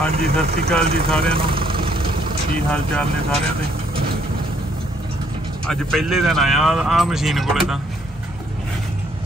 ਹਾਂਜੀ, ਸਤਿ ਸ਼੍ਰੀ ਅਕਾਲ ਜੀ ਸਾਰਿਆਂ ਨੂੰ। ਕੀ ਹਾਲ ਚਾਲ ਨੇ ਸਾਰਿਆਂ ਦੇ? ਅੱਜ ਪਹਿਲੇ ਦਿਨ ਆਇਆ ਆ ਮਸ਼ੀਨ ਕੋਲੇ ਤਾਂ।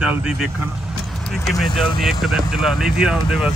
ਚੱਲਦੀ ਦੇਖਣ। ਇਹ ਕਿਵੇਂ ਚੱਲਦੀ, ਇੱਕ ਦਿਨ ਚਲਾ ਲਈ ਸੀ ਆਪਦੇ ਬਸ।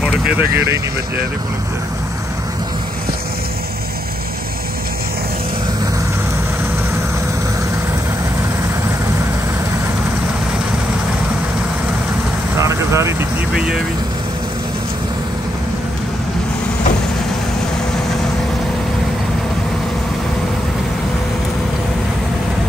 ਮੁੜ ਕੇ ਤਾਂ ਗੇੜਾ ਹੀ ਨਹੀਂ ਵੱਜਿਆ ਇਹਦੇ ਕੋਲ ਕੋਲ। ਕਣਕ ਸਾਰੀ ਡਿੱਗੀ ਪਈ ਹੈ ਇਹ ਵੀ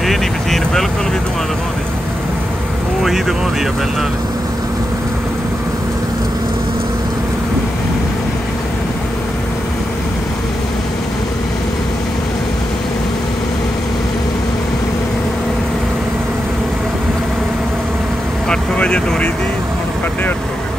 ਇਹ ਨਹੀਂ ਮਸ਼ੀਨ ਬਿਲਕੁਲ ਵੀ ਧੂਆਂ ਦਿਖਾਉਂਦੀ ਉਹ ਹੀ ਦਿਖਾਉਂਦੀ ਆ ਪਹਿਲਾਂ ਵਾਲੀ ਅੱਠ ਵਜੇ ਤੋਰੀ ਦੀ ਹੁਣ ਸਾਢੇ ਅੱਠ ਹੋ ਗਏ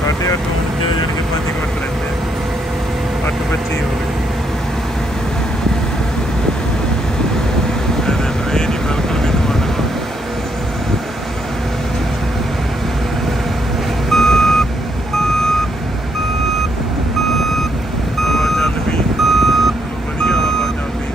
ਸਾਢੇ ਅੱਠ ਹੁਣ ਚ ਜਾਣੀ ਕਿ 5 ਮਿੰਟ ਰਹਿੰਦੇ ਆ ਅੱਠ ਬੱਚੀ ਹੋ ਗਏ ਇਹਦੇ ਨਾਲ ਇਹ ਨਹੀਂ ਬਿਲਕੁਲ ਵੀ ਧੂਆਂ ਦਿਖਾਉਂਦੀ ਹਵਾ ਚੱਲ ਪਈ ਵਧੀਆ ਹਵਾ ਚੱਲਦੀ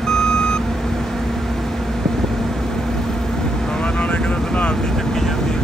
ਹਵਾ ਨਾਲ ਇੱਕ ਤਾਂ ਸਲਾਬ ਦੀ ਚੱਕੀ ਜਾਂਦੀ ਹੈ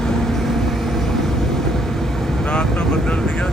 ਰਾਤ ਤਾਂ ਬੱਦਲ ਸੀਗਾ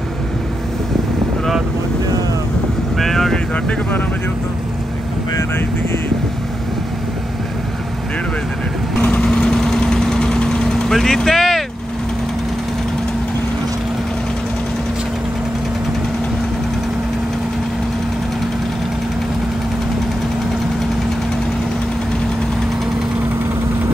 ਰਾਤ ਪਹੁੰਚਿਆ। ਮੈਂ ਆ ਗਈ 12:30 ਵਜੇ ਉੱਥੋਂ। ਮੈਂ ਆਈ ਸੀਗੀ 1:30 ਵਜੇ ਦੇ ਨੇੜੇ। ਬਲਜੀਤੇ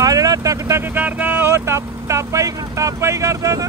ਆ ਜਿਹੜਾ ਟਕ ਟਕ ਕਰਦਾ ਉਹ ਟੱਪ ਟਾਪਾ ਹੀ ਟਾਪਾ ਹੀ ਕਰਦਾ ਨਾ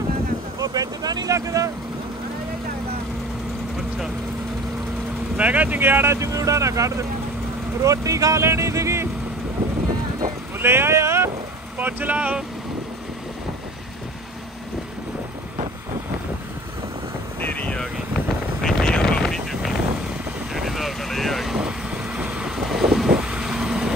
ਉਹ ਵਿੱਚ ਤਾਂ ਨਹੀਂ ਲੱਗਦਾ ਅੱਛਾ ਮੈਂ ਕਿਹਾ ਚੰਗਿਆੜਾ ਨਾ ਕੱਢ ਦੇ। ਰੋਟੀ ਖਾ ਲੈਣੀ ਸੀਗੀ। ਉਹ ਲੈ ਆਇਆ, ਪੁੱਛ ਲਾ ਤੇਰੀ ਆ ਗਈ ਇੰਨੀ ਹਵਾ ਨਹੀਂ ਚੰਗੀ ਜਿਹੜੀ ਦਾ ਗੱਲ ਇਹ ਆ ਗਈ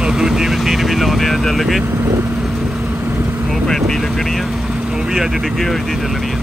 ਉਹ ਦੂਜੀ ਮਸ਼ੀਨ ਵੀ ਲਾਉਂਦੇ ਆ ਚੱਲ ਕੇ ਉਹ ਪੈਂਟੀ ਲੱਗਣੀ ਆ ਉਹ ਵੀ ਅੱਜ ਡਿੱਗੇ ਹੋਈ ਸੀ ਚੱਲਣੀ ਆ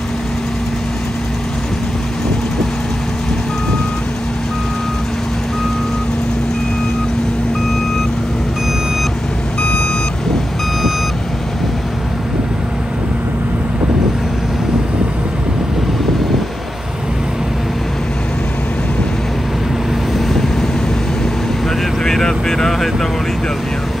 ਅਜੇ ਸਵੇਰਾ ਸਵੇਰਾ ਹਜੇ ਤਾਂ ਹੌਲੀ ਚੱਲਦੀਆਂ।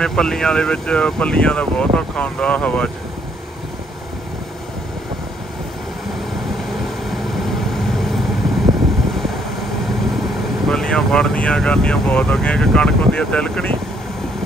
ਐਵੇਂ ਪੱਲੀਆਂ ਦੇ ਵਿੱਚ, ਪੱਲੀਆਂ ਦਾ ਬਹੁਤ ਔਖਾ ਹੁੰਦਾ ਹਵਾ 'ਚ। ਪੱਲੀਆਂ ਫੜਨੀਆਂ ਕਰਨੀਆਂ ਬਹੁਤ ਔਖੀਆਂ, ਇੱਕ ਕਣਕ ਹੁੰਦੀ ਹੈ ਤਿਲਕਣੀ,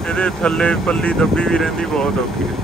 ਇਹਦੇ ਥੱਲੇ ਪੱਲੀ ਦੱਬੀ ਵੀ ਰਹਿੰਦੀ ਬਹੁਤ ਔਖੀ। ਹੈ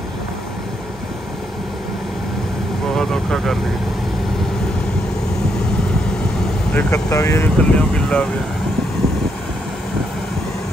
ਬਹੁਤ ਔਖਾ ਕਰਦੀ। ਇਹ ਖੱਤਾ ਵੀ ਇਹਦੇ ਥੱਲੇੋਂ ਗਿੱਲਾ ਪਿਆ।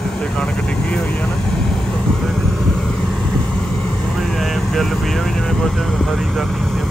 ਜਿੱਥੇ ਕਣਕ ਡਿੱਗੀ ਹੋਈ ਹੈ ਨਾ। ਉਹ ਵੀ ਐ ਗੱਲ ਵੀ ਜਿਵੇਂ ਕੁਝ ਹਰੀ ਕਰਨੀ ਹੁੰਦੀ ਆ।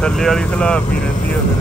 ਥੱਲੇ ਵਾਲੀ ਸਲਾਬ ਵੀ ਰਹਿੰਦੀ ਆ ਫਿਰ।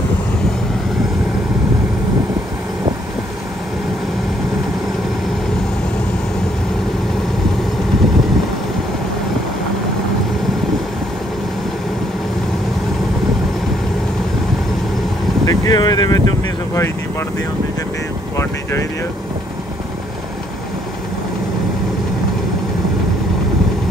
ਡਿੱਗੇ ਹੋਏ ਦੇ ਵਿੱਚ ਉਨੀ ਸਫ਼ਾਈ ਨਹੀਂ ਬਣਦੀ ਹੁੰਦੀ, ਜਿੰਨੀ ਬਣਨੀ ਚਾਹੀਦੀ ਆ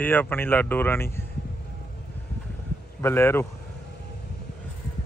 ਇਹ ਆਪਣੀ ਲਾਡੋ ਰਾਣੀ। ਬਲੈਰੋ।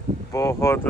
ਬਹੁਤ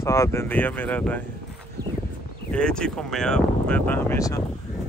ਸਾਥ ਦਿੰਦੀ ਆ ਮੇਰਾ ਤਾਂ ਇਹ। ਇਹ ਚ ਹੀ ਘੁੰਮਿਆ ਮੈਂ ਤਾਂ ਹਮੇਸ਼ਾ।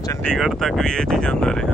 ਚੰਡੀਗੜ੍ਹ ਤੱਕ ਵੀ ਇਹ ਚ ਜਾਂਦਾ ਰਿਹਾ।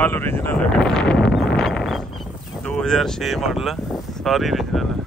ਆਲ origignal ਹੈ ਗੱਡੀ। 2006 ਮਾਡਲ ਆ, ਸਾਰੀ origignal ਆ।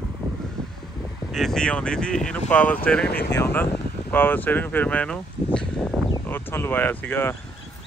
ਏਸੀ ਆਉਂਦੀ ਸੀ, ਇਹਨੂੰ ਪਾਵਰ ਸਟੀਅਰਿੰਗ ਨਹੀਂ ਸੀ ਆਉਂਦਾ। ਪਾਵਰ ਸਟੀਅਰਿੰਗ ਫਿਰ ਮੈਂ ਇਹਨੂੰ ਉੱਥੋਂ ਲਵਾਇਆ ਸੀਗਾ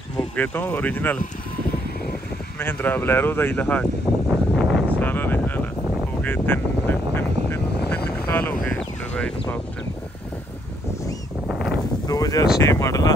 ਮੋਗੇ ਤੋਂ origignal ਮਹਿੰਦਰਾ ਬਲੈਰੋ ਦਾ ਹੀ ਲਹਾ ਕੇ ਸਾਰਾ ਨਾ ਹੋ ਗਏ ਤਿੰਨ ਤਿੰਨ ਤਿੰਨ ਤਿੰਨ ਕੁ ਸਾਲ ਹੋ ਗਏ ਲਗਾਈ ਨੂੰ ਪਾਵਰ ਸਟੀਅਰਿੰਗ 2006 ਮਾਡਲ ਆ।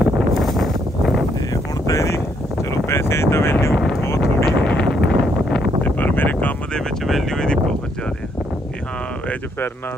ਤੇ ਹੁਣ ਤਾਂ ਇਹਦੀ, ਚਲੋ ਪੈਸਿਆਂ ਦੀ ਤਾਂ ਵੈਲਿਊ ਬਹੁਤ ਥੋੜੀ ਹੋਣੀ ਤੇ ਪਰ ਮੇਰੇ ਕੰਮ ਦੇ ਵਿੱਚ ਵੈਲਿਊ ਇਹਦੀ ਬਹੁਤ ਜ਼ਿਆਦਾ ਆ। ਕਿ ਹਾਂ ਇਹ ਚ ਫਿਰਨਾ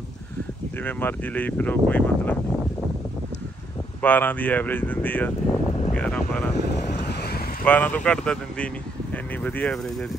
ਜਿਵੇਂ ਮਰਜ਼ੀ ਲਈ ਫਿਰੋ, ਕੋਈ ਮਤਲਬ ਨਹੀਂ। 12 ਦੀ ਐਵਰੇਜ ਦਿੰਦੀ ਆ 11 12 12 ਤੋਂ ਘੱਟ ਤਾਂ ਦਿੰਦੀ ਨਹੀਂ। ਇੰਨੀ ਵਧੀਆ ਐਵਰੇਜ ਹੈ ਇਹਦੀ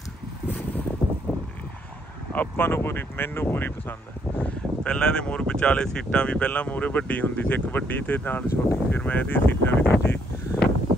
ਆਪਾਂ ਨੂੰ ਪੂਰੀ, ਮੈਨੂੰ ਪੂਰੀ ਪਸੰਦ ਹੈ। ਪਹਿਲਾਂ ਇਹਦੇ ਮੂਰ ਵਿਚਾਲੇ ਸੀਟਾਂ ਵੀ, ਪਹਿਲਾਂ ਮੂਰੇ ਵੱਡੀ ਹੁੰਦੀ ਸੀ, ਇੱਕ ਵੱਡੀ ਤੇ ਨਾਲ ਛੋਟੀ, ਫਿਰ ਮੈਂ ਇਹਦੀ ਸੀਟਾਂ ਵੀ ਦੂਜੀ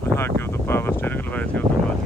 ਲਹਾ ਕੇ ਉਦੋਂ ਪਾਵਰ ਸਟੀਅਰਿੰਗ ਲਵਾਇਆ ਸੀ ਉਦੋਂ ਬਾਅਦ।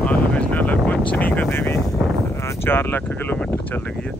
ਆਹ original ਆ ਕੁਛ ਨਹੀਂ ਕਦੇ ਵੀ, ਅਹ 4 ਲੱਖ ਕਿਲੋਮੀਟਰ ਚੱਲ ਗਈ ਹੈ।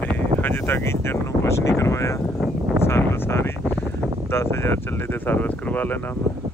ਤੇ ਹਜੇ ਤੱਕ ਇੰਜਨ ਨੂੰ ਕੁਛ ਨਹੀਂ ਕਰਵਾਇਆ। ਸਰਵਿਸ ਸਾਰੀ 10000 ਚੱਲੇ ਤੇ ਸਰਵਿਸ ਕਰਵਾ ਲੈਣਾ ਹੁੰਦਾ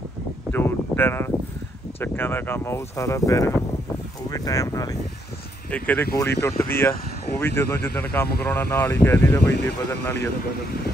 ਜੋ ਟਾਇਰਾਂ ਚੱਕਿਆਂ ਦਾ ਕੰਮ ਆ, ਉਹ ਸਾਰਾ ਬੈਰਿੰਗ ਉਹ ਵੀ ਟਾਈਮ ਨਾਲ ਹੀ। ਇੱਕ ਇਹਦੇ ਗੋਲੀ ਟੁੱਟਦੀ ਆ, ਉਹ ਵੀ ਜਦੋਂ ਜਿੱਦਣ ਕੰਮ ਕਰਾਉਣਾ, ਨਾਲ ਹੀ ਕਹਿ ਦਈਦਾ ਬਈ ਦੇ ਬਦਲਣ ਵਾਲੀ ਆ ਤਾਂ ਬਦਲ।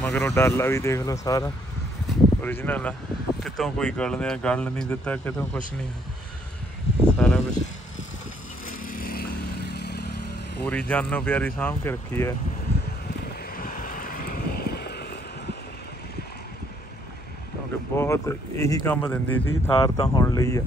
ਮਗਰੋਂ ਡਾਲਾ ਵੀ ਦੇਖ ਲਓ ਸਾਰਾ। Origignal ਆ। ਕਿਤੋਂ ਕੋਈ ਗੱਲ ਨਹੀਂ ਗੱਲ ਨਹੀਂ ਦਿੱਤਾ, ਕਿਤੋਂ ਕੁਛ ਨਹੀਂ ਸਾਰਾ ਕੁਝ ਪੂਰੀ ਜਾਨੋ ਪਿਆਰੀ ਸਾਂਭ ਕੇ ਰੱਖੀ ਹੈ ਕਿਉਂਕਿ ਬਹੁਤ ਇਹੀ ਕੰਮ ਦਿੰਦੀ ਸੀ, ਥਾਰ ਤਾਂ ਹੁਣ ਲਈ ਆ।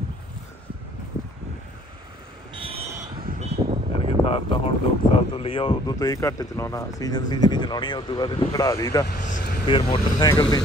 ਯਾਨੀ ਕਿ ਥਾਰ ਤਾਂ ਹੁਣ 2 ਸਾਲ ਤੋਂ ਲਈ ਆ, ਉਦੋਂ ਤੋਂ ਇਹ ਘੱਟ ਚਲਾਉਣਾ, ਸੀਜ਼ਨ ਸੀਜ਼ਨ ਹੀ ਚਲਾਉਣੀ ਆ, ਉਦੋਂ ਬਾਅਦ ਇਹਨੂੰ ਖੜਾ ਦਈਦਾ, ਫਿਰ ਮੋਟਰਸਾਈਕਲ ਤੇ।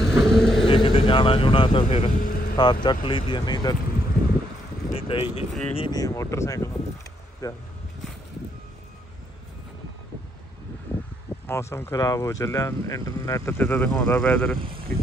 ਜੇ ਕਿਤੇ ਜਾਣਾ ਜੁਣਾ ਤਾਂ ਫਿਰ ਥਾਰ ਚੱਕ ਲਈਦੀ ਨਹੀਂ ਤਾਂ ਨਹੀਂ ਤਾਂ ਇਹ, ਇਹੀ ਨਹੀਂ ਮੋਟਰਸਾਈਕਲ ਚੱਲ। ਮੌਸਮ ਖਰਾਬ ਹੋ ਚੱਲਿਆ, ਇੰਟਰਨੈਟ ਤੇ ਤਾਂ ਦਿਖਾਉਂਦਾ ਵੈਦਰ ਕਿ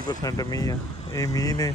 30% ਮੀਂਹ ਆ। ਇਹ ਮੀਂਹ ਨੇ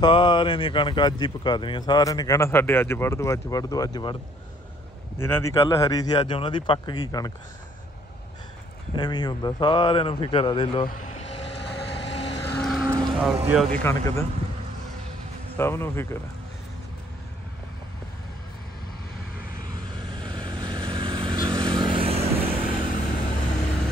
ਸਾਰਿਆਂ ਦੀ ਕਣਕ ਅੱਜ ਹੀ ਪਕਾ ਦੇਣੀਆਂ। ਸਾਰਿਆਂ ਨੇ ਕਹਿਣਾ ਸਾਡੇ ਅੱਜ ਵੜ ਦੋ, ਅੱਜ ਵੜ ਦੋ, ਅੱਜ ਵੜ ਦਿਓ। ਜਿਨ੍ਹਾਂ ਦੀ ਕੱਲ ਹਰੀ ਸੀ, ਅੱਜ ਉਹਨਾਂ ਦੀ ਪੱਕ ਗਈ ਕਣਕ। ਐਵੇਂ ਹੀ ਹੁੰਦਾ। ਸਾਰਿਆਂ ਨੂੰ ਫਿਕਰ ਆ ਦੇ ਲੋ ਆਪਦੀ ਆਪਦੀ ਕਣਕ ਦਾ। ਸਭ ਨੂੰ ਫਿਕਰ ਆ।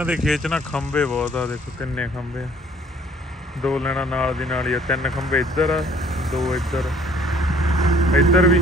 ਇਹਨਾਂ ਦੇ ਖੇਤ ਨਾ ਖੰਭੇ ਬਹੁਤ ਆ, ਦੇਖੋ ਤਿੰਨੇ ਖੰਭੇ ਆ। ਦੋ ਲੈਣਾ ਨਾਲ ਦੀ ਨਾਲ ਹੀ ਆ, ਤਿੰਨ ਖੰਭੇ ਇੱਧਰ ਆ, ਦੋ ਇੱਧਰ। ਇੱਧਰ ਵੀ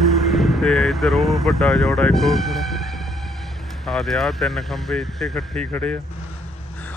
ਤੇ ਇੱਧਰ ਉਹ ਵੱਡਾ ਜੋੜਾ ਇੱਕੋ ਉਹ ਆ ਦੇ ਆ ਤਿੰਨ ਖੰਭੇ ਇੱਥੇ ਇਕੱਠੇ ਖੜੇ ਆ।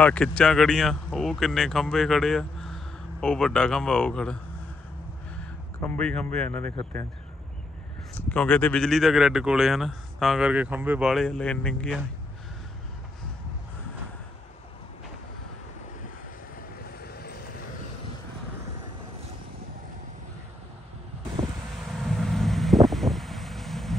ਆ ਖਿੱਚਾਂ ਖੜੀਆਂ, ਉਹ ਕਿੰਨੇ ਖੰਭੇ ਖੜੇ ਆ। ਉਹ ਵੱਡਾ ਖੰਭਾ, ਉਹ ਖੜਾ। ਖੰਭੇ ਹੀ ਖੰਭੇ ਆ ਇਹਨਾਂ ਦੇ ਖੱਤਿਆਂ 'ਚ। ਕਿਉਂਕਿ ਇੱਥੇ ਬਿਜਲੀ ਦਾ ਗ੍ਰਿਡ ਕੋਲੇ ਆ ਨਾ, ਤਾਂ ਕਰਕੇ ਖੰਭੇ ਬਾਲੇ ਲੈਣ ਨਿੰਗੀਆਂ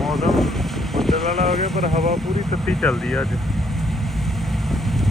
ਮੌਸਮ ਬੱਦਲ ਵਾਲਾ ਹੋ ਗਿਆ ਪਰ ਹਵਾ ਪੂਰੀ ਤੱਤੀ ਚੱਲਦੀ ਆ ਅੱਜ।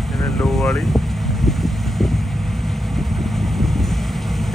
ਜਿਵੇਂ ਲੋ ਵਾਲੀ।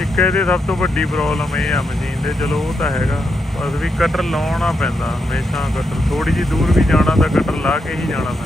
ਇੱਕ ਇਹਦੇ ਸਭ ਤੋਂ ਵੱਡੀ ਪ੍ਰੋਬਲਮ ਇਹ ਆ ਮਸ਼ੀਨ ਦੇ, ਚਲੋ ਉਹ ਤਾਂ ਹੈਗਾ। ਬਸ ਵੀ ਕਟਰ ਲਾਉਣਾ ਪੈਂਦਾ, ਹਮੇਸ਼ਾ ਕਟਰ ਥੋੜੀ ਜਿਹੀ ਦੂਰ ਵੀ ਜਾਣਾ ਤਾਂ ਕਟਰ ਲਾ ਕੇ ਹੀ ਜਾਣਾ ਪੈਂਦਾ।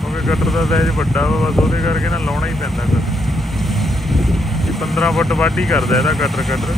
ਕਿਉਂਕਿ ਕਟਰ ਦਾ ਸਾਈਜ਼ ਵੱਡਾ ਵਾ, ਬਸ ਉਹਦੇ ਕਰਕੇ ਨਾ ਲਾਉਣਾ ਹੀ ਪੈਂਦਾ ਕਟਰ ਇਹ 15 ਫੁੱਟ ਵਾਢੀ ਕਰਦਾ ਇਹਦਾ ਕਟਰ ਕਟਰ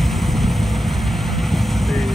ਤੇ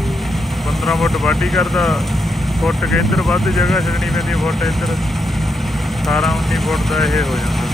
15 ਫੁੱਟ ਵਾਢੀ ਕਰਦਾ। ਫੁੱਟ ਕੇ ਇੱਧਰ ਵੱਧ ਜਗ੍ਹਾ ਛੱਡਣੀ ਪੈਂਦੀ ਫੁੱਟ ਇੱਧਰ 18 19 ਫੁੱਟ ਦਾ ਇਹ ਹੋ ਜਾਂਦਾ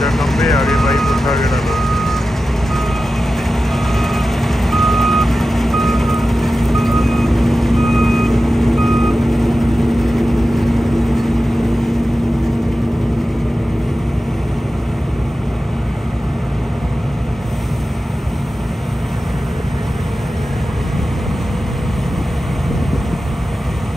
ਜਾਂ ਖੰਭੇ ਆ ਗਏ ਬਾਈ ਪੁੱਠਾ ਕਿਹੜਾ ਲੋ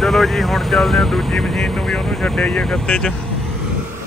ਚਲੋ ਜੀ, ਹੁਣ ਚੱਲਦੇ ਆ ਦੂਜੀ ਮਸ਼ੀਨ ਨੂੰ ਵੀ ਉਹਨੂੰ ਛੱਡਿਆ ਖੱਤੇ 'ਚ।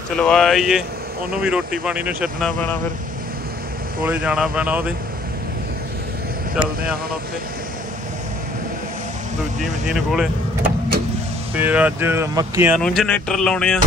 ਚਲਵਾ ਆਈਏ ਉਹਨੂੰ ਵੀ ਰੋਟੀ ਪਾਣੀ ਨੂੰ ਛੱਡਣਾ ਪੈਣਾ ਫਿਰ। ਕੋਲੇ ਜਾਣਾ ਪੈਣਾ ਉਹਦੇ। ਚੱਲਦੇ ਆ ਹੁਣ ਉੱਥੇ। ਦੂਜੀ ਮਸ਼ੀਨ ਕੋਲੇ। ਫਿਰ ਅੱਜ ਮੱਕੀਆਂ ਨੂੰ ਜਨਰੇਟਰ ਲਾਉਣੇ ਆ।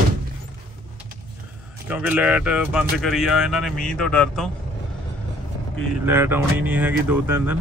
ਕਿਉਂਕਿ ਲਾਈਟ ਬੰਦ ਕਰੀ ਆ, ਇਹਨਾਂ ਨੇ ਮੀਂਹ ਤੋਂ ਡਰ ਤੋਂ। ਕਿ ਲਾਈਟ ਆਉਣੀ ਨਹੀਂ ਹੈਗੀ ਦੋ ਤਿੰਨ ਦਿਨ।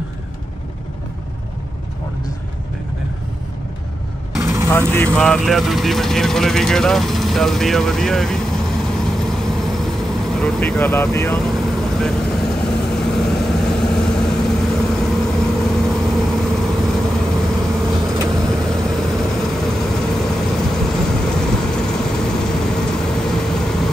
ਹੁਣ ਹਾਂਜੀ, ਮਾਰ ਲਿਆ ਦੂਜੀ ਮਸ਼ੀਨ ਕੋਲੇ ਵੀ ਕਿਹੜਾ? ਚੱਲਦੀ ਆ, ਵਧੀਆ ਇਹ ਵੀ। ਰੋਟੀ ਖਾ ਲਾਤੀ ਆ ਉਹਨੂੰ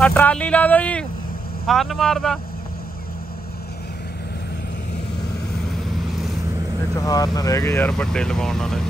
ਆ ਟਰਾਲੀ ਲਾ ਦਿਓ ਜੀ। ਹਾਰਨ ਮਾਰਦਾ। ਇੱਕ ਹਾਰਨ ਰਹਿ ਗਏ ਯਾਰ ਵੱਡੇ ਲਵਾਉਣ ਵਾਲੇ।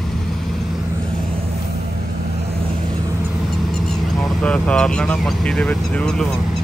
ਹੁਣ ਤਾਂ ਸਾਰ ਲੈਣਾ, ਮੱਕੀ ਦੇ ਵਿੱਚ ਜ਼ਰੂਰ ਲਵਾਉਣਾ।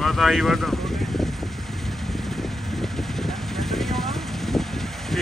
ਬਸ ਆਈ ਵਗਾ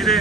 ਇਹਦੇ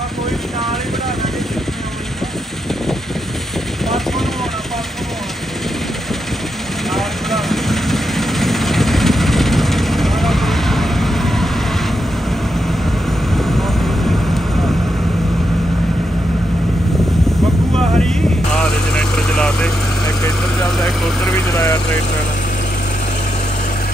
ਆ ਕੋਈ ਵੀ ਨਾਲ ਹੀ ਬਣਾ ਲਾਂਗੇ ਪਾਸਪੋਰਟ ਨੂੰ ਆਉਣਾ ਪਾਸਪੋਰਟ ਨੂੰ ਆਉਣਾ ਨਾਲ ਹੀ ਬਣਾ ਲਾਂਗੇ ਬੱਬੂਆ ਹਰੀ ਆਹ ਦੇ ਜਨਰੇਟਰ ਚਲਾ ਦੇ ਇੱਕ ਇੱਧਰ ਚੱਲਦਾ ਇੱਕ ਉੱਧਰ ਵੀ ਚਲਾਇਆ ਟਰੈਕਟਰ ਨਾਲ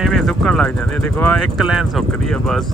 ਐਵੇਂ ਸੁੱਕਣ ਦੇਖੋ ਆ ਇੱਕ ਲਾਈਨ ਸੁੱਕਦੀ ਆ ਬਸ।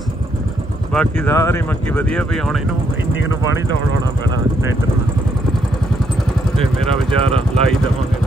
ਬਾਕੀ ਸਾਰੀ ਮੱਕੀ ਵਧੀਆ ਪਈ ਹੁਣ ਇਹਨੂੰ ਇੰਨੀ ਨੂੰ ਪਾਣੀ ਲਾਉਣ ਆਉਣਾ ਪੈਣਾ ਟਰੈਕਟਰ ਨਾਲ ਤੇ ਮੇਰਾ ਵਿਚਾਰ ਲਾਈ ਦਵਾਂਗੇ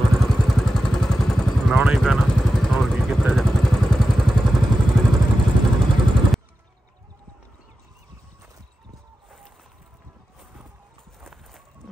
ਲਾਉਣਾ ਹੀ ਪੈਣਾ, ਹੋਰ ਕੀ ਕੀਤਾ ਜਾ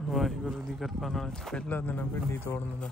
ਵਾਹਿਗੁਰੂ ਦੀ ਕਿਰਪਾ ਨਾਲ ਅੱਜ ਪਹਿਲਾ ਦਿਨ ਭਿੰਡੀ ਤੋੜਨ ਦਾ।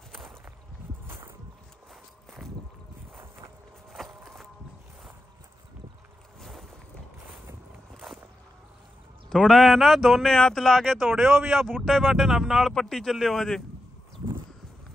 ਥੋੜਾ ਹੈ ਨਾ ਦੋਨੇ ਹੱਥ ਲਾ ਕੇ ਤੋੜਿਓ ਵੀ ਆ ਬੂਟੇ ਬਾਟੇ ਨਾਲ ਨਾਲ ਪੱਟੀ ਚੱਲਿਓ ਹਜੇ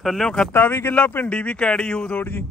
ਥੱਲਿਓਂ ਖੱਤਾ ਵੀ ਗਿੱਲਾ ਭਿੰਡੀ ਵੀ ਕੈੜੀ ਹੋਊ ਥੋੜੀ ਜੀ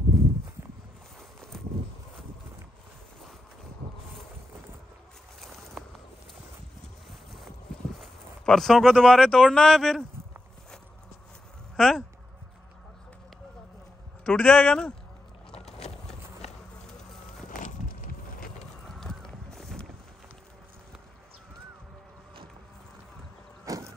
परसों को दोबारा तोड़ना है फिर है टूट जाएगा ना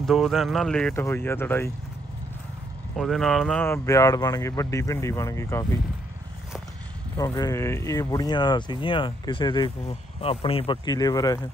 ਦੋ ਦਿਨ ਨਾ ਲੇਟ ਹੋਈ ਆ ਤੜਾਈ ਉਹਦੇ ਨਾਲ ਨਾ ਵਿਆੜ ਬਣ ਗਈ, ਵੱਡੀ ਭਿੰਡੀ ਬਣ ਗਈ ਕਾਫੀ। ਕਿਉਂਕਿ ਇਹ ਬੁੜੀਆਂ ਸੀਗੀਆਂ, ਕਿਸੇ ਦੇ ਆਪਣੀ ਪੱਕੀ ਲੇਬਰ ਹੈ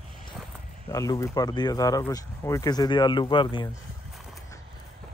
ਆਲੂ ਵੀ ਪੜਦੀ ਆ ਸਾਰਾ ਕੁਝ ਉਹ ਕਿਸੇ ਦੇ ਆਲੂ ਭਰਦੀਆਂ।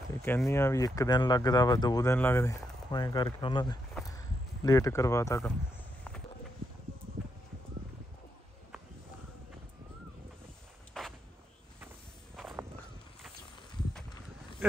ਤੇ ਕਹਿੰਦੀਆਂ ਵੀ ਇੱਕ ਦਿਨ ਲੱਗਦਾ ਵਾ, ਦੋ ਦਿਨ ਲੱਗਦੇ। ਐਂ ਕਰਕੇ ਉਹਨਾਂ ਨੇ ਲੇਟ ਕਰਵਾਤਾ ਕੰਮ।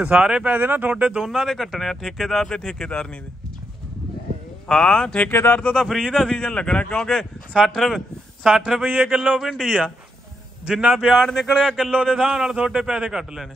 ਇਹ ਸਾਰੇ ਪੈਸੇ ਨਾ ਤੁਹਾਡੇ ਦੋਨਾਂ ਦੇ ਕੱਟਣੇ ਆ, ਠੇਕੇਦਾਰ ਤੇ ਠੇਕੇਦਾਰ ਨਹੀਂ ਦੇ। ਹਾਂ, ਠੇਕੇਦਾਰ ਤੋਂ ਤਾਂ ਫ੍ਰੀ ਦਾ ਸੀਜ਼ਨ ਲੱਗਣਾ, ਕਿਉਂਕਿ 60 ਰੁਪ- 60 ਰੁਪਏ ਕਿਲੋ ਭਿੰਡੀ ਆ। ਜਿੰਨਾ ਵਿਆੜ ਨਿਕਲਿਆ ਕਿਲੋ ਦੇ ਹਿਸਾਬ ਨਾਲ ਤੁਹਾਡੇ ਪੈਸੇ ਕੱਟ ਲੈਣੇ।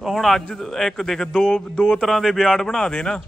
ਤਾਂ ਹੁਣ ਅੱਜ ਇੱਕ ਦੇਖ, ਦੋ ਦੋ ਤਰ੍ਹਾਂ ਦੇ ਵਿਆੜ ਬਣਾ ਦੇ ਨਾ।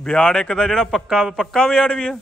ਵਿਆੜ ਇੱਕ ਦਾ ਜਿਹੜਾ ਪੱਕਾ ਪੱਕਾ ਵਿਆੜ ਵੀ ਆ।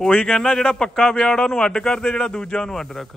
ਉਹੀ ਕਹਿੰਦਾ ਜਿਹੜਾ ਪੱਕਾ ਵਿਆੜ ਉਹਨੂੰ ਅੱਡ ਕਰਦੇ ਜਿਹੜਾ ਦੂਜਾ ਉਹਨੂੰ ਅੱਡ ਰੱਖ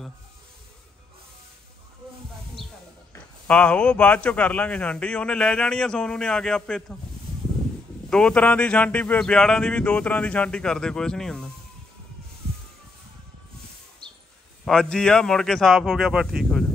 ਆਹੋ ਬਾਅਦ ਚੋਂ ਕਰ ਲਾਂਗੇ ਛਾਂਟੀ। ਉਹਨੇ ਲੈ ਜਾਣੀ ਆ ਸੋਨੂ ਨੇ ਆ ਕੇ ਆਪੇ ਇੱਥੋਂ। ਦੋ ਤਰ੍ਹਾਂ ਦੀ ਛਾਂਟੀ ਵਿਆੜਾਂ ਦੀ ਵੀ ਦੋ ਤਰ੍ਹਾਂ ਦੀ ਛਾਂਟੀ ਕਰਦੇ, ਕੁਛ ਨਹੀਂ ਹੁੰਦਾ। ਅੱਜ ਹੀ ਆ, ਮੁੜ ਕੇ ਸਾਫ਼ ਹੋ ਗਿਆ ਪਰ ਠੀਕ ਹੋ ਜਾਣਾ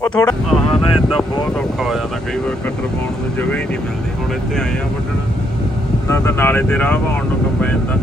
ਉਹ ਥੋੜਾ ਆਹ ਨਾ ਇੰਦਾ ਬਹੁਤ ਔਖਾ ਹੋ ਜਾਂਦਾ। ਕਈ ਵਾਰ ਕਟਰ ਪਾਉਣ ਦੀ ਜਗ੍ਹਾ ਹੀ ਨਹੀਂ ਮਿਲਦੀ। ਹੁਣ ਇੱਥੇ ਆਏ ਆ ਵੱਢਣ। ਨਾ ਤਾਂ ਨਾਲੇ ਤੇ ਰਾਹ ਪਾਉਣ ਨੂੰ ਕੰਬਾਈਨ ਦਾ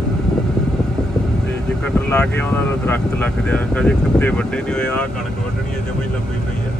ਜੇ ਕਟਰ ਲਾ ਕੇ ਆਉਂਦਾ ਤਾਂ ਦਰਖਤ ਲੱਗ ਜਾਏਗਾ ਜੇ ਖੱਤੇ ਵੱਡੇ ਨਹੀਂ ਹੋਏ, ਆਹ ਕਣਕ ਵੱਢਣੀ ਹੈ ਜਮਾਂ ਹੀ ਲੰਬੀ ਪਈ ਆ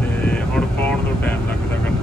ਤੇ ਹੁਣ ਪਾਉਣ ਤੋਂ ਟਾਈਮ ਲੱਗਦਾ ਕਟਰ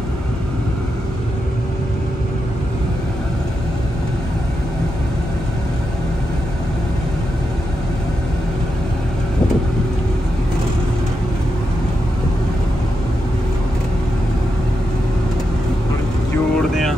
ਹੁਣ ਜੋੜਦੇ ਆ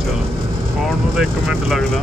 ਚਲੋ ਪਾਉਣ ਨੂੰ ਤਾਂ 1 ਮਿੰਟ ਲੱਗਦਾ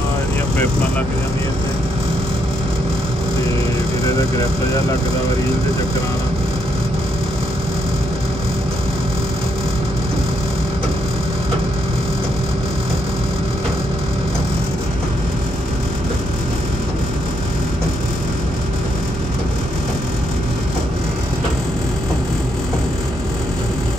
ਆ ਇਹਦੀਆਂ ਪੈਪਾਂ ਲੱਗ ਜਾਂਦੀਆਂ ਤੇ ਤੇ ਫਿਰ ਇਹਦਾ ਗ੍ਰਿਪ ਜਿਹਾ ਲੱਗਦਾ ਵਾ ਰੀਲ ਦੇ ਚੱਕਰਾਂ ਨਾਲ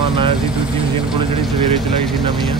ਜਿਹੜਾ ਮਾਨ ਆਇਆ ਸੀ, ਦੂਜੀ ਮਸ਼ੀਨ ਕੋਲ ਜਿਹੜੀ ਸਵੇਰੇ ਚਲਾਈ ਸੀ ਨਵੀਂ ਆ।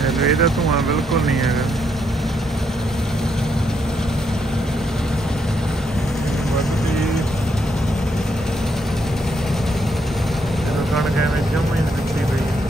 ਚਲੋ ਇਹਦਾ ਧੂਆਂ ਬਿਲਕੁਲ ਨਹੀਂ ਹੈਗਾ ਵੱਧਦੀ ਇਹਨੂੰ ਕਣਕ ਐਵੇਂ ਜਮਾਂ ਹੀ ਦਿੱਤੀ ਪਈ ਹੈ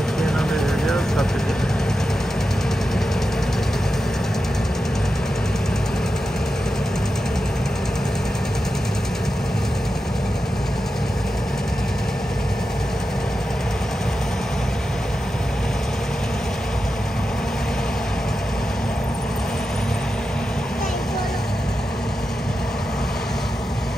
ਇੱਥੇ ਇਹਨਾਂ ਦੇ ਹੈਗੇ ਆ ਸੱਤ ਜੀ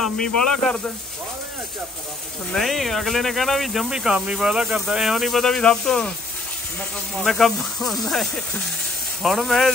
ਕੰਮ ਹੀ ਵਾਲਾ ਕਰਦਾ। ਨਹੀਂ, ਅਗਲੇ ਨੇ ਕਹਿਣਾ ਵੀ ਜੰਮੀ ਕੰਮ ਹੀ ਵਾਲਾ ਕਰਦਾ। ਐਂ ਨਹੀਂ ਪਤਾ ਵੀ ਸਭ ਤੋਂ ਨਕਮ ਹੁਣ ਮੈਂ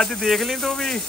ਅੱਜ ਦੇਖ ਲਈ ਤੂੰ ਵੀ।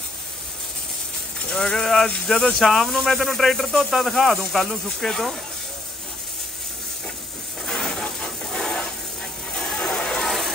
ਜਦੋਂ ਸ਼ਾਮ ਨੂੰ ਮੈਂ ਤੈਨੂੰ ਟਰੈਕਟਰ ਧੋਤਾ ਦਿਖਾ ਦੂੰ ਕੱਲ ਨੂੰ ਸੁੱਕੇ ਤੋਂ।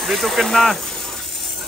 ਵੀ ਤੂੰ ਕਿੰਨਾ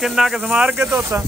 ਕਿੰਨਾ ਕਿ ਸਮਾਰ ਕੇ ਧੋਤਾ।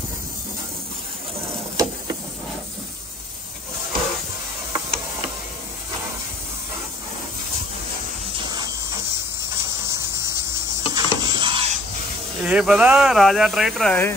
ਇਹ ਪਤਾ ਰਾਜਾ ਟਰੈਕਟਰ ਹੈ ਇਹ।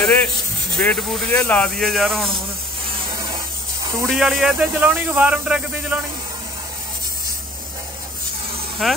ਇਹਦੇ ਵੇਟ ਬੂਟ ਜੇ ਲਾ ਦਈਏ ਯਾਰ ਹੁਣ ਹੁਣ। ਤੂੜੀ ਵਾਲੀ ਇਹਦੇ ਚਲਾਉਣੀ ਕਿ ਫਾਰਮ ਟਰੈਕ ਤੇ ਚਲਾਉਣੀ? ਹੈ?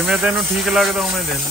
ਜਿਵੇਂ ਤੈਨੂੰ ਠੀਕ ਲੱਗਦਾ ਉਵੇਂ ਦੇ ਲੈ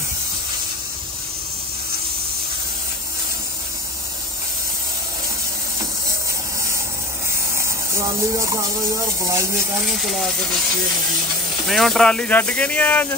ਟਰਾਲੀ ਦਾ ਚੱਲ ਯਾਰ ਬਲਾਈ ਨੇ ਕੱਲ ਨੂੰ ਚਲਾ ਕੇ ਦੇਖੀ ਮਸ਼ੀਨ ਨਹੀਂ ਹੁਣ ਟਰਾਲੀ ਛੱਡ ਕੇ ਨਹੀਂ ਆਇਆ ਅੱਜ?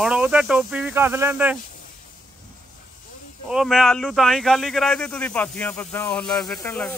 ਹੁਣ ਉਹ ਤੇ ਟੋਪੀ ਵੀ ਕੱਸ ਲੈਂਦੇ। ਉਹ ਮੈਂ ਆਲੂ ਤਾਂ ਹੀ ਖਾਲੀ ਕਰਾਏ ਤੇ ਤੁਸੀਂ ਪਾਥੀਆਂ ਪੱਦਾਂ ਉਹ ਲੈ ਸਿੱਟਣ ਲੱਗ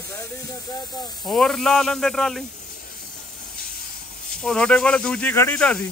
ਹੋਰ ਲਾ ਲੈਂਦੇ ਟਰਾਲੀ। ਉਹ ਤੁਹਾਡੇ ਕੋਲ ਦੂਜੀ ਖੜੀ ਤਾਂ ਸੀ।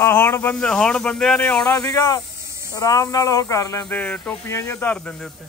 ਆ ਹੁਣ ਬੰਦੇ ਹੁਣ ਬੰਦਿਆਂ ਨੇ ਆਉਣਾ ਸੀਗਾ ਆਰਾਮ ਨਾਲ ਉਹ ਕਰ ਲੈਂਦੇ ਟੋਪੀਆਂ ਜਿਹੀਆਂ ਧਰ ਦਿੰਦੇ ਉੱਤੇ।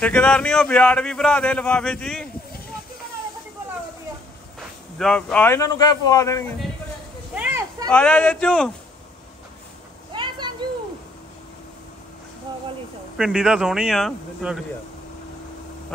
ਠੇਕੇਦਾਰ ਨਹੀਂ ਉਹ ਬਿਆੜ ਵੀ ਭਰਾ ਦੇ ਲਿਫਾਫੇ ਹੀ। ਜਾ ਆ ਇਹਨਾਂ ਨੂੰ ਕਹਿ ਪਵਾ ਦੇਣਗੇ। ਆ ਜਾ ਜੱਜੂ। ਪਿੰਡੀ ਤਾਂ ਸੋਹਣੀ ਆ।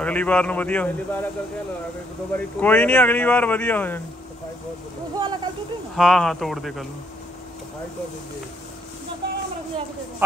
ਅਗਲੀ ਵਾਰ ਨੂੰ ਵਧੀਆ ਹੋ ਕੋਈ ਨਹੀਂ ਅਗਲੀ ਵਾਰ ਵਧੀਆ ਹੋ ਜਾਣੀ। ਹਾਂ ਹਾਂ ਤੋੜ ਦੇ ਕੱਲ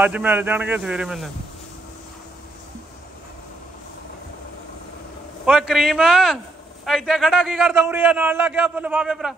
ਅੱਜ ਮਿਲ ਜਾਣਗੇ ਸਵੇਰੇ ਮਿਲਣ। ਓਏ ਕਰੀਮ ਇੱਥੇ ਖੜਾ ਕੀ ਕਰਦਾ ਉਰੇ ਨਾਲ ਲੱਗ ਗਿਆ ਲਵਾਵੇ ਭਰਾ।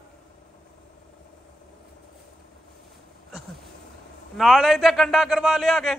ਨਾਲ ਇੱਥੇ ਕੰਡਾ ਕਰਵਾ ਲਿਆ ਕੇ।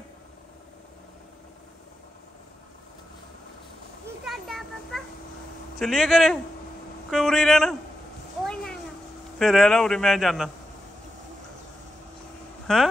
ਚਲਿਏ ਘਰੇ? ਕੋਈ ਉਰੀ ਰਹਿਣਾ? ਫਿਰ ਰਹਿ ਲਾ ਉਰੇ ਮੈਂ ਜਾਣਾ ਹੈਂ?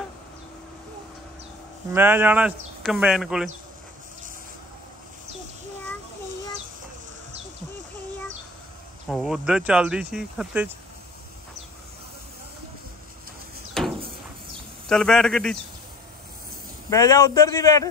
ਮੈਂ ਜਾਣਾ ਕੰਬਾਈਨ ਕੋਲੇ। ਉਹ ਉਧਰ ਚੱਲਦੀ ਸੀ ਖੱਤੇ 'ਚ। ਚੱਲ ਬੈਠ ਗੱਡੀ 'ਚ। ਬਹਿ ਜਾ ਉਧਰ ਦੀ ਬੈਠ।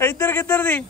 ਇੱਧਰ ਕਿੱਧਰ ਦੀ?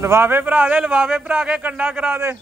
ਲਵਾਵੇ ਭਰਾ ਦੇ ਲਵਾਵੇ ਭਰਾ ਕੇ ਕੰਡਾ ਕਰਾ ਦੇ।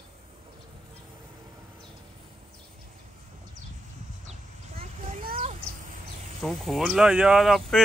ਤੂੰ ਖੋਲ ਲਾ ਯਾਰ ਆਪੇ।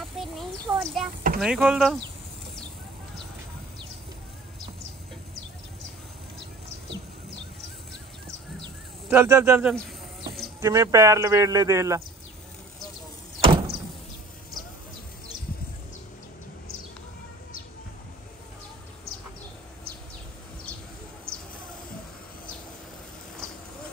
ਆਪੇ ਨਹੀਂ ਛੋੜਦਾ ਨਹੀਂ ਖੋਲਦਾ? ਚੱਲ ਚੱਲ ਚੱਲ ਚੱਲ। ਕਿਵੇਂ ਪੈਰ ਲਵੇੜ ਲੈ ਦੇਖ ਲੈ।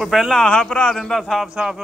ਉਹ ਪਹਿਲਾਂ ਆਹ ਭਰਾ ਦਿੰਦਾ ਸਾਫ਼ ਸਾਫ਼।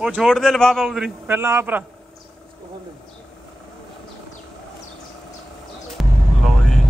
ਉਹ ਛੋੜ ਦੇ ਲਫਾਫਾ ਉਧਰੀ, ਪਹਿਲਾਂ ਆਹ ਭਰਾ। ਲੋ ਜੀ,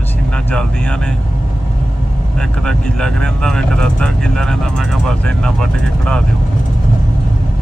ਮਸ਼ੀਨਾਂ ਚੱਲਦੀਆਂ ਨੇ। ਇੱਕ ਦਾ ਕਿੱਲਾ ਰਹਿੰਦਾ ਇੱਕ ਦਾ ਅੱਧਾ ਕਿੱਲਾ ਰਹਿੰਦਾ ਮੈਂ ਕਿਹਾ ਬਸ ਇੰਨਾ ਵੱਢ ਕੇ ਕਢਾ ਦਿਓ।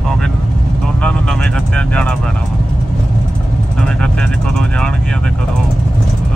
ਕਿਉਂਕਿ ਦੋਨਾਂ ਨੂੰ ਨਵੇਂ ਖੱਤਿਆਂ 'ਚ ਜਾਣਾ ਪੈਣਾ ਵਾ। ਨਵੇਂ ਖੱਤਿਆਂ 'ਚ ਕਦੋਂ ਜਾਣਗੀਆਂ ਤੇ ਕਦੋਂ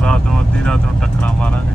ਰਾਤ ਨੂੰ ਅੱਧੀ ਰਾਤ ਨੂੰ ਟੱਕਰਾਂ ਮਾਰਾਂਗੇ।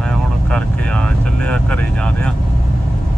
ਮੈਂ ਹੁਣ ਕਰਕੇ ਆ ਚੱਲਿਆ ਘਰੇ ਜਾ ਰਿਹਾ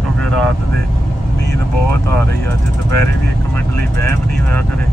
ਕਿਉਂਕਿ ਰਾਤ ਦੇ ਨੀਂਦ ਬਹੁਤ ਆ ਰਹੀ ਆ, ਅੱਜ ਦੁਪਹਿਰੇ ਵੀ 1 ਮਿੰਟ ਲਈ ਵਹਿਮ ਨਹੀਂ ਹੋਇਆ ਘਰੇ।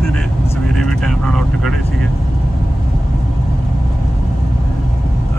ਦਿਨੇ ਸਵੇਰੇ ਵੀ ਟਾਈਮ ਨਾਲ ਉੱਠ ਖੜੇ ਸੀਗੇ।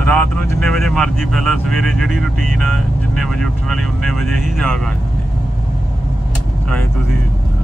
ਰਾਤ ਨੂੰ ਜਿੰਨੇ ਵਜੇ ਮਰਜ਼ੀ ਪਹਿਲਾਂ ਸਵੇਰੇ ਜਿਹੜੀ ਰੁਟੀਨ ਆ, ਜਿੰਨੇ ਵਜੇ ਉੱਠਣ ਵਾਲੀ 19 ਵਜੇ ਹੀ ਜਾਗ ਆ ਜਾਂਦੀ। ਚਾਹੇ ਤੁਸੀਂ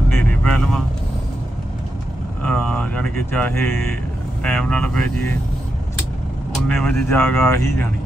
ਨੇਰੇ ਪਹਿਲਵਾਂ ਜਾਨ ਕਿ ਚਾਹੇ ਟਾਈਮ ਨਾਲ ਪੈ ਭੇਜੀਏ 19 ਵਜੇ ਜਾਗ ਆ ਹੀ ਜਾਣੀ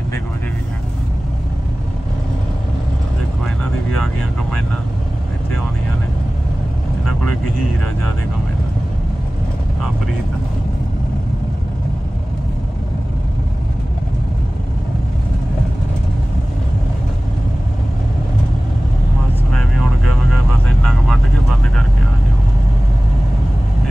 ਇੰਨੇ ਕੁ ਵਜੇ ਵੀ ਜਾਣੀ। ਦੇਖੋ, ਇਹਨਾਂ ਦੀ ਵੀ ਆ ਗਈਆਂ ਕੰਮ ਕਮੈਨਾਂ ਇੱਥੇ ਆਉਂਦੀਆਂ ਨੇ। ਇਹਨਾਂ ਕੋਲੇ ਗਹੀਰ ਆ ਜਿਆਦੇ ਕੰਮ ਆ ਪ੍ਰੀਤ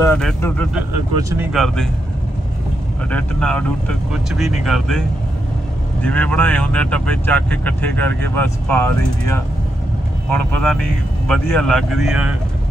ਉਹਦਾ ਐਡਿਟ ਕੁਝ ਨਹੀਂ ਕਰਦੇ। ਐਡਿਟ ਨਾ ਡੂਟ ਕੁਝ ਵੀ ਨਹੀਂ ਕਰਦੇ। ਜਿਵੇਂ ਬਣਾਏ ਹੁੰਦੇ ਟੱਬੇ ਚੱਕ ਕੇ ਇਕੱਠੇ ਕਰਕੇ ਬਸ ਪਾ ਦਈਦੀ ਆ। ਹੁਣ ਪਤਾ ਨਹੀਂ ਵਧੀਆ ਲੱਗਦੀ ਆ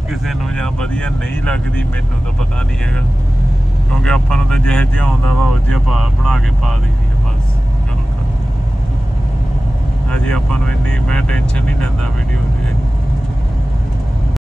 ਕਿਸੇ ਨੂੰ ਜਾਂ ਵਧੀਆ ਨਹੀਂ ਲੱਗਦੀ, ਮੈਨੂੰ ਤਾਂ ਪਤਾ ਨਹੀਂ ਹੈਗਾ। ਕਿਉਂਕਿ ਆਪਾਂ ਨੂੰ ਤਾਂ ਜਿਹੇ ਜਿਹਾ ਆਉਂਦਾ ਵਾ, ਉਹ ਜਿਹਾ ਪਾ ਬਣਾ ਕੇ ਪਾ ਦਈਦੀ ਆ ਬਸ। ਕਰੋ ਹਜੇ ਆਪਾਂ ਨੂੰ ਇੰਨੀ, ਮੈਂ ਟੈਨਸ਼ਨ ਨਹੀਂ ਲੈਂਦਾ ਵੀਡੀਓ ਦੀ